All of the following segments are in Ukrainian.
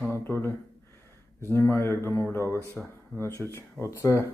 Анатолій. Знімаю, як домовлялися. Значить, оце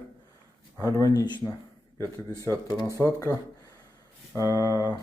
гальванічна 50-та насадка. Е,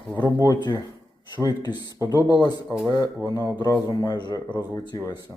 В роботі швидкість сподобалась, але вона одразу майже розлетілася.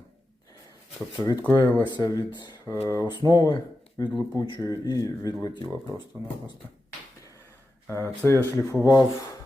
Тобто відклеїлася від е, основи від липучої і відлетіла просто-напросто. Е, Це я шліфував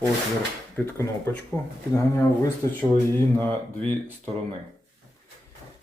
отвір під кнопочку, підганяв, вистачило її на дві сторони.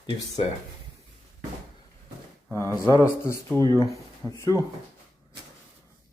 І все. А, зараз тестую оцю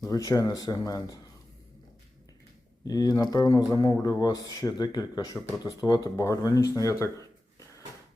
звичайний сегмент. І напевно замовлю у вас ще декілька, щоб протестувати, бо гальванічно я так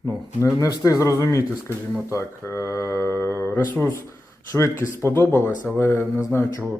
ну, не, не встиг зрозуміти, скажімо так. Е, Ресурс, швидкість сподобалась, але не знаю чого.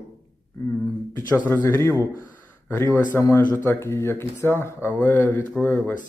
Під час розігріву грілася майже так, як і ця, але відклеїлась